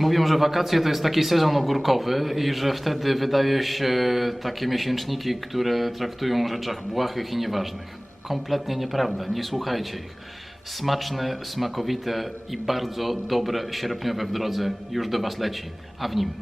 Mówią, że wakacje to jest taki sezon ogórkowy i że wtedy wydaje się takie miesięczniki, które traktują o rzeczach błahych i nieważnych. Kompletnie nieprawda, nie słuchajcie ich. Smaczne, smakowite i bardzo dobre sierpniowe w drodze już do Was leci, a w nim.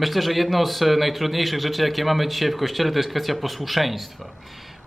Myślę, że jedną z e, najtrudniejszych rzeczy, jakie mamy dzisiaj w kościele, to jest kwestia posłuszeństwa.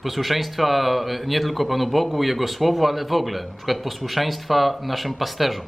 Posłuszeństwa e, nie tylko Panu Bogu, Jego Słowu, ale w ogóle, na przykład posłuszeństwa naszym pasterzom.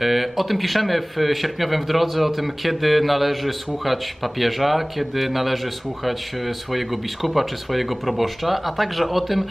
E, O tym piszemy w sierpniowym w drodze, o tym, kiedy należy słuchać papieża, kiedy należy słuchać swojego biskupa czy swojego proboszcza, a także o tym,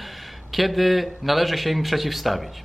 kiedy należy się im przeciwstawić.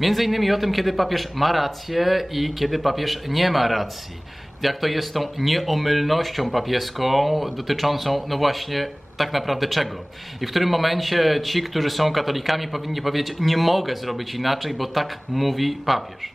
Między innymi o tym, kiedy papież ma rację i kiedy papież nie ma racji. Jak to jest z tą nieomylnością papieską dotyczącą, no właśnie, tak naprawdę czego? I w którym momencie ci, którzy są katolikami, powinni powiedzieć: Nie mogę zrobić inaczej, bo tak mówi papież.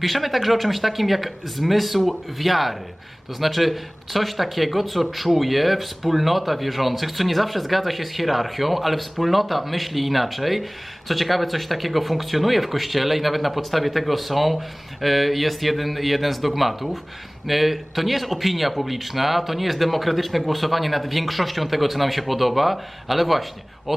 Piszemy także o czymś takim jak zmysł wiary. To znaczy coś takiego, co czuje wspólnota wierzących, co nie zawsze zgadza się z hierarchią, ale wspólnota myśli inaczej. Co ciekawe, coś takiego funkcjonuje w kościele i nawet na podstawie tego są, e, jest jeden, jeden z dogmatów. E, To nie jest opinia publiczna, to nie jest demokratyczne głosowanie nad większością tego, co nam się podoba, ale właśnie o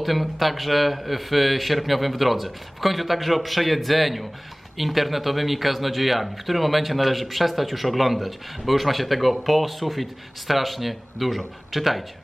tym także w sierpniowym w drodze. W końcu także o przejedzeniu internetowymi kaznodziejami. W którym momencie należy przestać już oglądać, bo już ma się tego po sufit strasznie dużo. Czytajcie.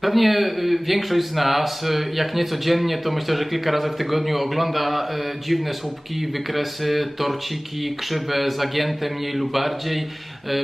Pewnie y, większość z nas, y, jak nie codziennie, to myślę, że kilka razy w tygodniu ogląda y, dziwne słupki, wykresy, torciki, krzywe, zagięte mniej lub bardziej,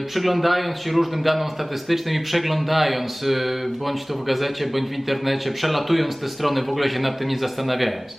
przyglądając się różnym danom statystycznym i przeglądając bądź to w gazecie, bądź w internecie, przelatując te strony, w ogóle się nad tym nie zastanawiając.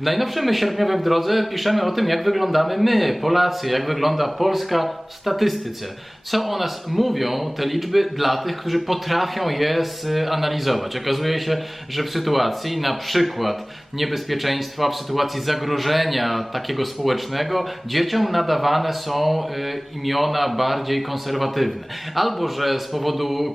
W najnowszym sierpniowym drodze piszemy o tym, jak wyglądamy my, Polacy, jak wygląda Polska w statystyce. Co o nas mówią te liczby dla tych, którzy potrafią je zanalizować. Okazuje się, że w sytuacji na przykład niebezpieczeństwa, w sytuacji zagrożenia takiego społecznego, dzieciom nadawane są y, imiona bardziej konserwatywne. Albo że z powodu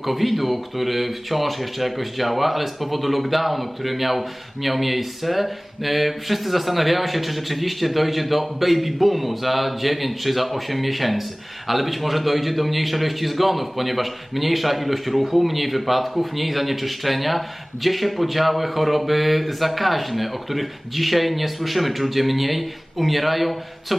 COVID-u, który wciąż jeszcze jakoś działa, ale z powodu lockdownu, który miał, miał miejsce, y, wszyscy zastanawiają się, czy rzeczywiście dojdzie do baby boomu za 9 czy za 8 miesięcy. Ale być może dojdzie do mniejszej ilości zgonów, ponieważ mniejsza ilość ruchu, mniej wypadków, mniej zanieczyszczenia. Gdzie się podziały choroby zakaźne, o których dzisiaj nie słyszymy? Czy ludzie mniej umierają? Co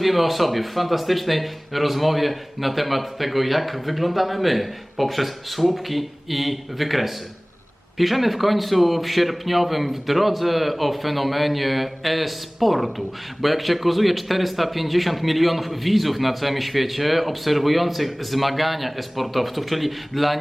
wiemy o sobie? W fantastycznej rozmowie na temat tego, jak wyglądamy my poprzez słupki i wykresy. Piszemy w końcu w sierpniowym w drodze o fenomenie e-sportu, bo jak się okazuje 450 milionów widzów na całym świecie obserwujących zmagania e-sportowców, czyli dla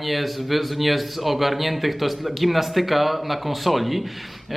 niezogarniętych to jest gimnastyka na konsoli, e,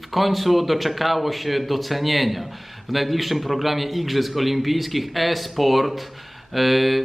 w końcu doczekało się docenienia. W najbliższym programie Igrzysk Olimpijskich e-sport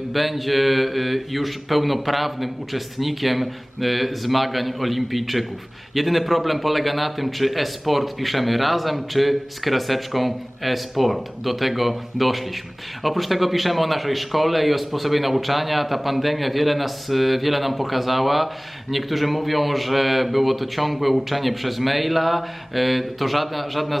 będzie e, już pełnoprawnym uczestnikiem e, zmagań olimpijczyków. Jedyny problem polega na tym, czy e-sport piszemy razem, czy z kreseczką e-sport. Do tego doszliśmy. Oprócz tego piszemy o naszej szkole i o sposobie nauczania. Ta pandemia wiele, nas, e, wiele nam pokazała. Niektórzy mówią, że było to ciągłe uczenie przez maila. E, To żadna, żadna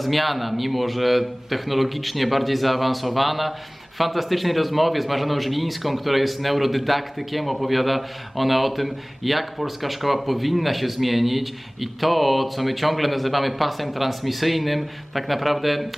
zmiana, mimo że technologicznie bardziej zaawansowana fantastycznej rozmowie z Marzeną Żylińską, która jest neurodydaktykiem, opowiada ona o tym, jak polska szkoła powinna się zmienić i to, co my ciągle nazywamy pasem transmisyjnym, tak naprawdę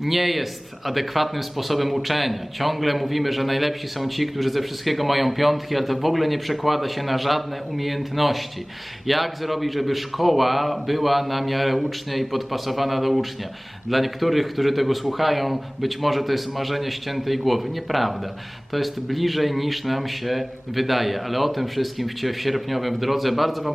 nie jest adekwatnym sposobem uczenia. Ciągle mówimy, że najlepsi są ci, którzy ze wszystkiego mają piątki, ale to w ogóle nie przekłada się na żadne umiejętności. Jak zrobić, żeby szkoła była na miarę ucznia i podpasowana do ucznia? Dla niektórych, którzy tego słuchają, być może to jest marzenie ściętej głowy. Nieprawda. To jest bliżej niż nam się wydaje, ale o tym wszystkim w, sierpniowym w drodze bardzo Wam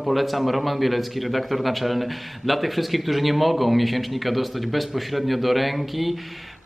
polecam. Roman Bielecki, redaktor naczelny. Dla tych wszystkich, którzy nie mogą miesięcznika dostać bezpośrednio do ręki,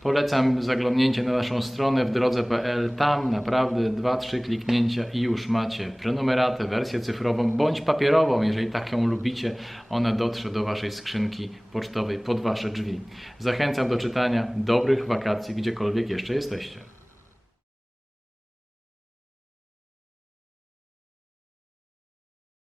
Polecam zaglądnięcie na naszą stronę w drodze.pl. Tam naprawdę 2-3 kliknięcia i już macie prenumeratę, wersję cyfrową bądź papierową, jeżeli tak ją lubicie. Ona dotrze do Waszej skrzynki pocztowej pod Wasze drzwi. Zachęcam do czytania. Dobrych wakacji, gdziekolwiek jeszcze jesteście.